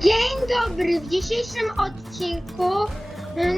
Dzień dobry, w dzisiejszym odcinku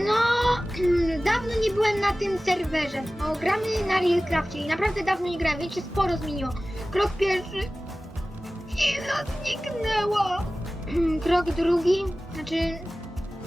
no dawno nie byłem na tym serwerze. No, gramy na Realcrafcie i naprawdę dawno nie grałem, więc się sporo zmieniło. Krok pierwszy Chwila zniknęła. Krok drugi, znaczy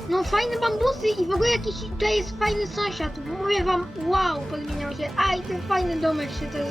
no fajne bambusy i w ogóle jakiś to jest fajny sąsiad. Mówię wam, wow, podmieniał się. A i ten fajny domek się też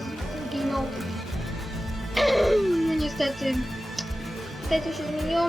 zginął. No niestety. Tutaj coś się zmieniło?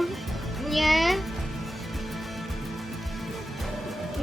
Nie.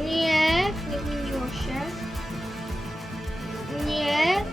Nie, nie zmieniło się. Nie.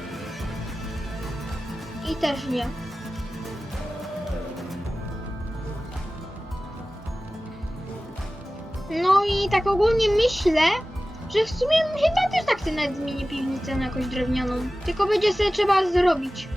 I też nie. No i tak ogólnie myślę, że w sumie chyba też tak sobie nawet zmienię piwnicę na jakąś drewnianą. Tylko będzie sobie trzeba zrobić.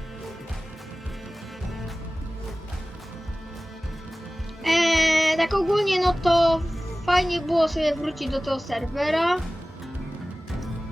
Tak ogólnie no to fajnie było sobie wrócić do tego serwera.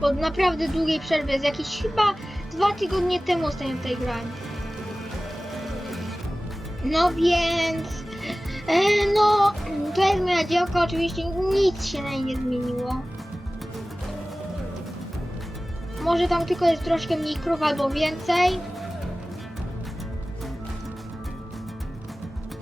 Po naprawdę długiej przerwie, z jakieś chyba dwa tygodnie temu ostatnio tutaj grałem. No więc... E, no, to jest moja działka, oczywiście nic się na niej nie zmieniło. Może tam tylko jest troszkę mniej krów albo więcej.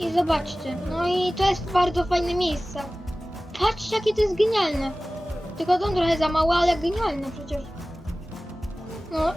I zobaczcie, no i to jest bardzo fajne miejsce. Patrzcie jakie to jest genialne. Tylko dom trochę za mały, ale genialne przecież. No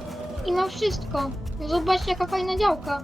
i ma wszystko. No zobaczcie jaka fajna działka.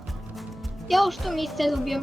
Ja już to miejsce lubię.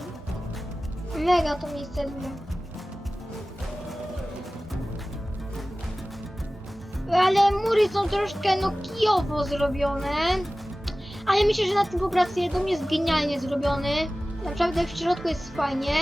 Mega to miejsce lubię. Ale mury są troszkę no kijowo zrobione. Ale myślę, że nad tym popracuję. Dom jest genialnie zrobiony. Naprawdę w środku jest fajnie.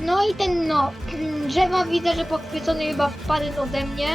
No i ten no, drzewa widzę, że pochwycony chyba wpadł ode mnie.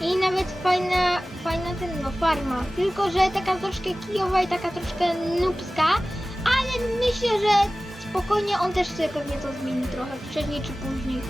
I nawet fajna, fajna ten no, farma. Tylko, że taka troszkę kijowa i taka troszkę nubska. Ale myślę, że spokojnie on też sobie pewnie to zmieni trochę, wcześniej czy później.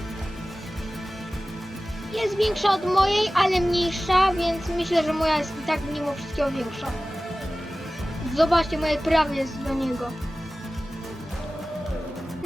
Jest większa od mojej, ale mniejsza, więc myślę, że moja jest i tak mimo wszystkiego większa. Zobaczcie, moje prawie jest do niego.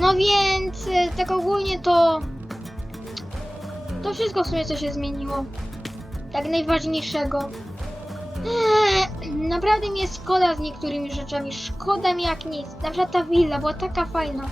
No więc, e, tak ogólnie to... To wszystko w sumie co się zmieniło. Tak najważniejszego. Eee, naprawdę mi jest szkoda z niektórymi rzeczami. Szkoda mi jak nic. Na przykład ta willa była taka fajna.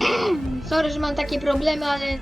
Sorry, że mam takie problemy, ale...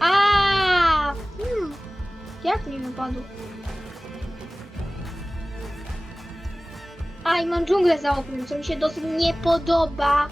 A, hmm. Jak mi wypadł? A, i mam dżunglę za oknem, co mi się dosyć nie podoba.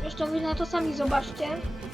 Zresztą wy na to sami zobaczcie.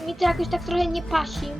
Mi to jakoś tak trochę nie pasi.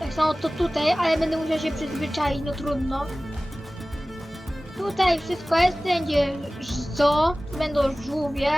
Tak samo to tutaj, ale będę musiał się przyzwyczaić, no trudno. Tutaj wszystko jest, będzie zo, tu będą żółwie.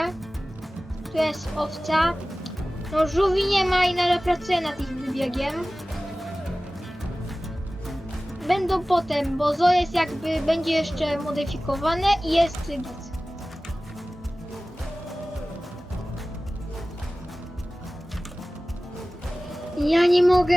Tu jest owca. No żółwi nie ma i nadal pracuję nad ich wybiegiem. Będą potem, bo zo jest jakby, będzie jeszcze modyfikowane i jest nic. Ja nie mogę.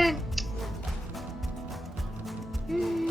Mm,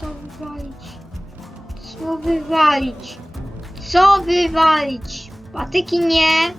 Co wywalić? Co wywalić? Co wywalić? Patyki nie.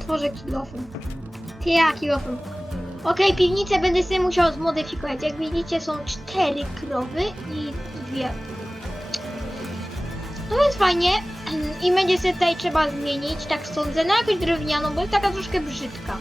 Tworzę kilofem. Ja kilofem. Okej, piwnicę będę sobie musiał zmodyfikować. Jak widzicie są cztery krowy i dwie. To jest fajnie. I będzie sobie tutaj trzeba zmienić, tak sądzę, na jakąś drewnianą, bo jest taka troszkę brzydka.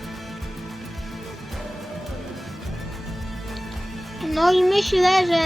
No i myślę, że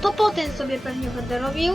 to potem sobie pewnie będę robił.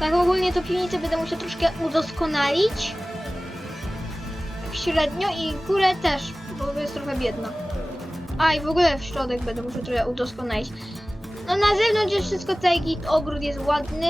Tak ogólnie to piwnicę będę musiał troszkę udoskonalić. Średnio i górę też, bo jest trochę biedna. A i w ogóle w środek będę musiał trochę udoskonalić. No na zewnątrz jest wszystko git, ogród jest ładny,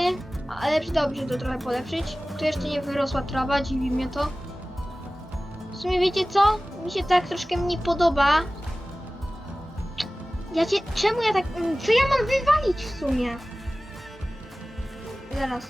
ale przydałoby się to trochę polepszyć. Tu jeszcze nie wyrosła trawa, dziwi mnie to. W sumie wiecie co? Mi się tak troszkę nie podoba. Ja cię, czemu ja tak, mm, co ja mam wywalić w sumie? Zaraz.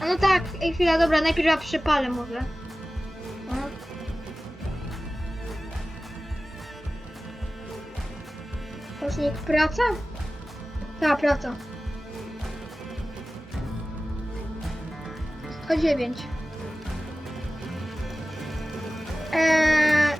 A no tak, ej chwila, dobra, najpierw ja przypalę może. Wskaźnik praca? Ta, praca. 109. Eee...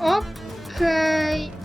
Okej. Mm.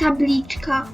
Tabliczka.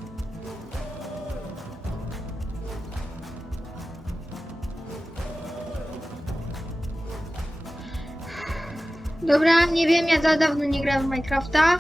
Dobra, nie wiem, ja za dawno nie grałem w Minecrafta.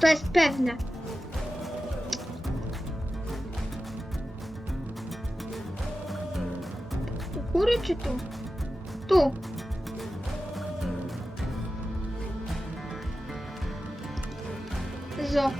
To jest pewne. U góry czy tu? Tu. Zo.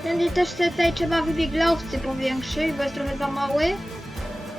Wtedy też tutaj trzeba wybieg dla owcy powiększyć, bo jest trochę za mały.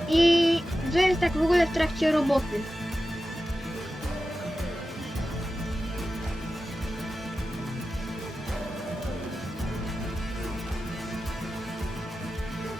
I to jest tak w ogóle w trakcie roboty.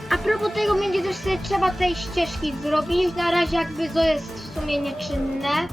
A propos tego będzie też sobie trzeba tej ścieżki zrobić. Na razie jakby to jest w sumie nieczynne.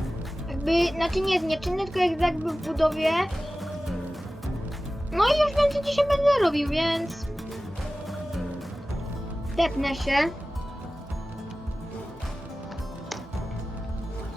Jakby, znaczy nie jest nieczynne, tylko jakby w budowie. No i już więcej dzisiaj będę robił, więc... Tepnę się.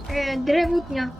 E, drewutnia.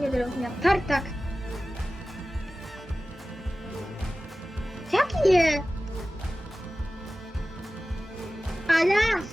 Nie drewutnia, tartak. Jaki je? Alas!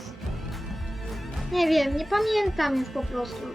Nie wiem, nie pamiętam już po prostu.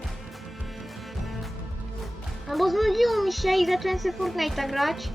No bo znudziło mi się i zacząłem sobie Fortnite'a grać.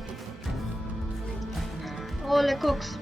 Ole koks.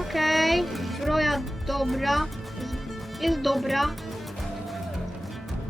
Okej, zbroja dobra. Jest, jest dobra.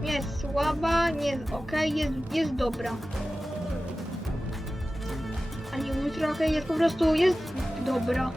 Nie jest słaba, nie jest ok, jest, jest dobra. A nie ultra ok, jest po prostu, jest dobra.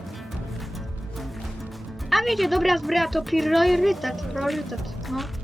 A wiecie, dobra zbroja to priorytet, priorytet, no.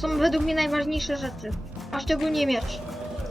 Są według mnie najważniejsze rzeczy. A szczególnie miecz.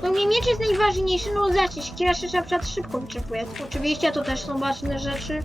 No mnie miecz jest najważniejszy, no siekiera się na przykład szybko wyczerpuje. Oczywiście to też są ważne rzeczy.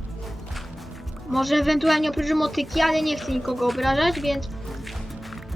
Może ewentualnie oprócz motyki, ale nie chcę nikogo obrażać, więc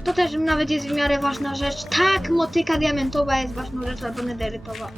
to też nawet jest w miarę ważna rzecz. Tak, motyka diamentowa jest ważną rzeczą, albo nederytowa.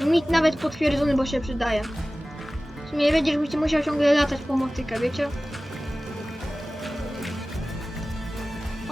Mit nawet potwierdzony, bo się przydaje. W sumie nie będzie, żebyście musiał ciągle latać po motykę, wiecie?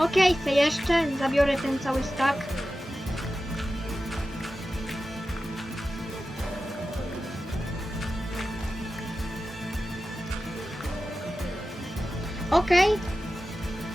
Okej, chcę jeszcze, zabiorę ten cały stack. Okej.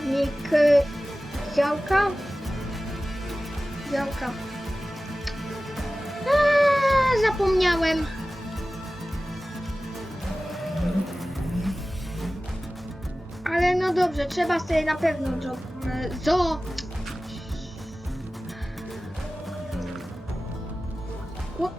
Nik y, działka. Działka. Eee, zapomniałem. Ale no dobrze, trzeba sobie na pewno job, Ło-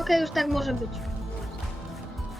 Okej, już tak może być.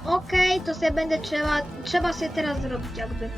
Okej, to sobie będę trzeba, trzeba sobie teraz zrobić jakby.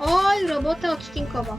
Oj, robota odcinkowa.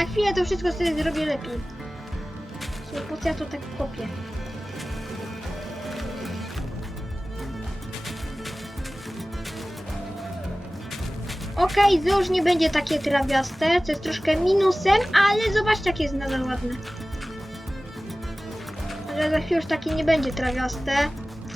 Za chwilę to wszystko sobie zrobię lepiej. Słuchaj, Po co ja to tak kopię? Okej, okay, już nie będzie takie trawiaste, co jest troszkę minusem, ale zobaczcie jakie jest nadal ładne. Ale za chwilę już takie nie będzie trawiaste.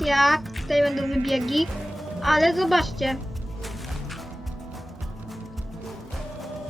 Jak? Tutaj będą wybiegi. Ale zobaczcie.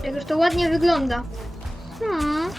Jak już to ładnie wygląda. Hmm.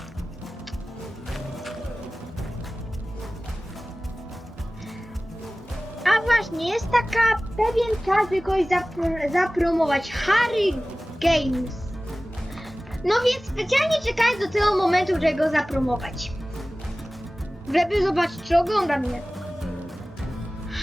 A właśnie, jest taka pewien czas, by zapro zapromować. Harry Games. No więc specjalnie czekając do tego momentu, żeby go zapromować. Żeby zobaczyć, czy ogląda mnie.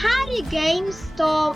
Harry Games to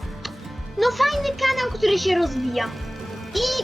no fajny kanał, który się rozwija. I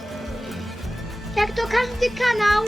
jak to każdy kanał,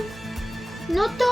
no to,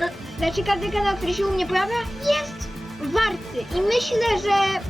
no, znaczy każdy kanał, który się u mnie pojawia, jest warty. I myślę, że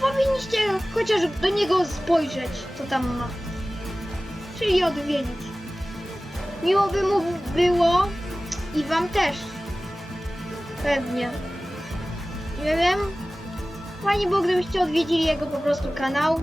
powinniście chociaż do niego spojrzeć, co tam ma. Czyli odwiedzić. Miło by mu było i wam też. Pewnie. Nie wiem. Fajnie było, gdybyście odwiedzili jego po prostu kanał.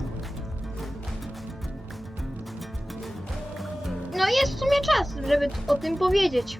No jest w sumie czas, żeby o tym powiedzieć.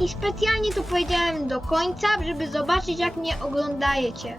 I specjalnie to powiedziałem do końca, żeby zobaczyć jak mnie oglądajecie.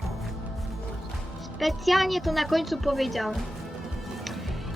Specjalnie to na końcu powiedziałem.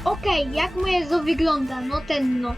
Okej, jak moje zo wygląda? No ten no.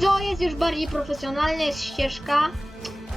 Zo jest już bardziej profesjonalne, jest ścieżka.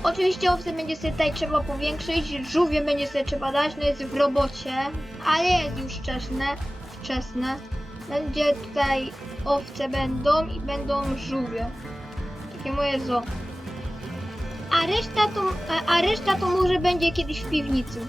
Oczywiście owce będzie sobie tutaj trzeba powiększyć, żółwie będzie sobie trzeba dać, no jest w robocie, ale jest już wczesne, wczesne. Będzie tutaj owce będą i będą żółwie. Takie moje zo. A reszta to, a, reszta to może będzie kiedyś w piwnicy.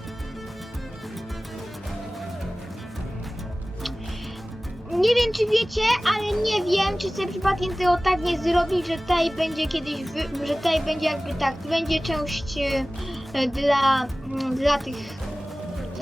Nie wiem czy wiecie, ale nie wiem czy sobie przypadkiem tego tak nie zrobić, że tutaj będzie kiedyś, że tutaj będzie jakby tak, będzie część e, dla, mm, dla tych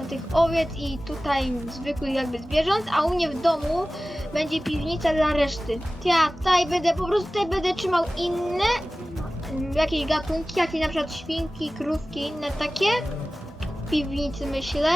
tych owiec i tutaj zwykłych jakby zwierząt, a u mnie w domu będzie piwnica dla reszty. Ja tutaj będę, po prostu tutaj będę trzymał inne mm, jakieś gatunki, jakieś na przykład świnki, krówki, inne takie piwnicy myślę.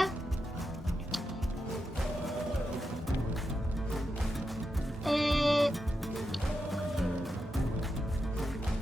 Yy,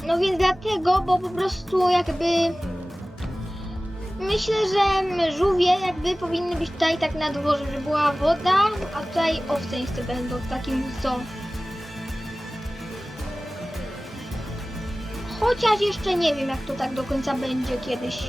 No więc dlatego, bo po prostu jakby myślę, że żółwie jakby powinny być tutaj tak na dworze, że była woda, a tutaj owce niestety będą w takim zoo. Chociaż jeszcze nie wiem jak to tak do końca będzie kiedyś.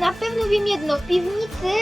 Na pewno wiem jedno, w piwnicy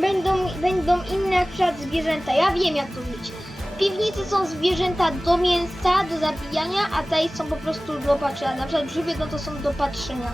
będą, będą inne jak przykład zwierzęta. Ja wiem jak to być. W piwnicy są zwierzęta do mięsa, do zabijania, a tutaj są po prostu do patrzenia. Na przykład żółwie no to są do patrzenia.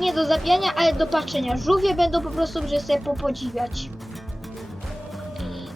Nie do zabijania, ale do patrzenia. Żółwie będą po prostu, żeby sobie popodziwiać.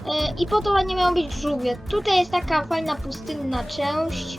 E, I po to ładnie mają być żółwie. Tutaj jest taka fajna pustynna część.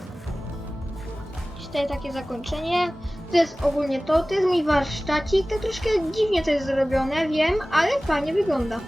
Tutaj takie zakończenie. To jest ogólnie to, to jest mój warsztacik. To troszkę dziwnie to jest zrobione, wiem, ale fajnie wygląda.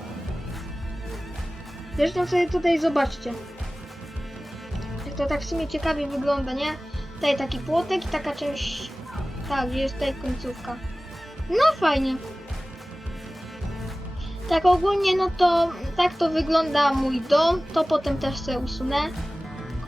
Zresztą sobie tutaj zobaczcie. To tak w sumie ciekawie wygląda, nie? Tutaj taki płotek i taka część... Tak, jest tutaj końcówka. No fajnie. Tak ogólnie, no to tak to wygląda mój dom. To potem też sobie usunę.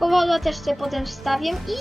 Kowadła też sobie potem wstawię i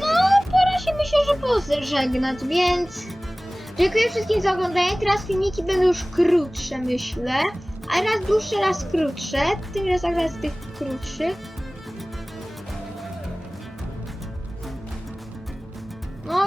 no, pora się myślę, że pożegnać, więc dziękuję wszystkim za oglądanie. Teraz filmiki będą już krótsze, myślę. A raz dłuższe, raz krótsze. Tym razem raz tych krótszych.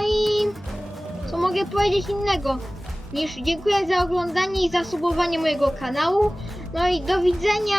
I co mogę powiedzieć innego niż dziękuję za oglądanie i za subowanie mojego kanału. No i do widzenia.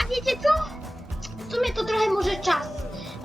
A wiecie co? W sumie to trochę może czas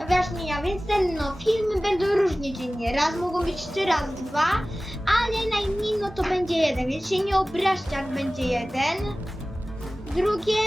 wyjaśnienia, więc ten no, filmy będą różnie dziennie. Raz mogą być trzy, raz dwa, ale najmniej no to będzie jeden, więc się nie obraźcie jak będzie jeden. Drugie,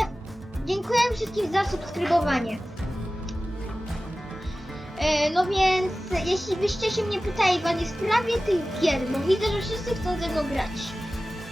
dziękuję wszystkim za subskrybowanie. E, No więc, jeśli byście się mnie pytali w sprawie tych gier, bo widzę, że wszyscy chcą ze mną grać.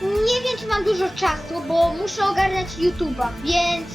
Nie wiem, czy mam dużo czasu, bo muszę ogarniać YouTube'a, więc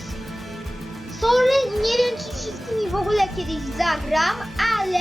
Sorry, nie wiem czy wszystkimi w ogóle kiedyś zagram, ale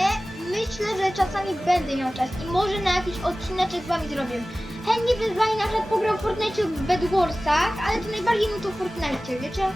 myślę, że czasami będę miał czas i może na jakiś odcineczek z wami zrobię. Chętnie bym z wami na przykład pograł w Fortnite w Bed Warsach, ale to najbardziej no to w Fortnite, wiecie?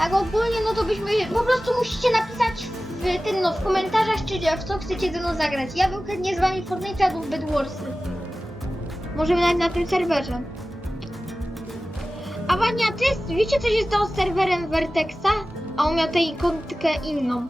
A ogólnie no to byśmy, po prostu musicie napisać w tym no w komentarzach, czy w co chcecie ze mną zagrać. Ja bym chętnie z wami Fortnite albo w Bed Warsy. Możemy nawet na tym serwerze. A Wania, ty wiecie co się stało z serwerem Vertexa? A on miał tę ikonkę inną.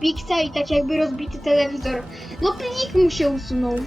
Pixel i tak jakby rozbity telewizor. No plik mu się usunął.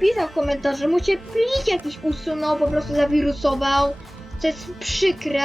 Pisał w komentarzu, mu się plik jakiś usunął, po prostu zawirusował. Co jest przykre.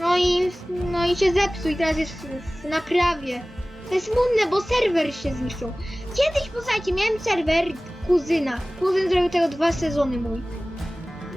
No i, no i się zepsuł i teraz jest w, w naprawie. To jest smutne, bo serwer się zniszczył. Kiedyś, posłuchajcie, miałem serwer kuzyna. Kuzyn zrobił tego dwa sezony mój.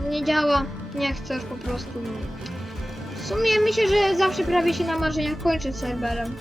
Nie działa, nie chcę już po prostu. W sumie myślę, że zawsze prawie się na marzeniach kończy serwerem.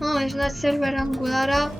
O, jest nawet serwer Angulara.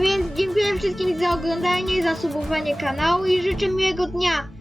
Więc dziękuję wszystkim za oglądanie, za subowanie kanału i życzę miłego dnia.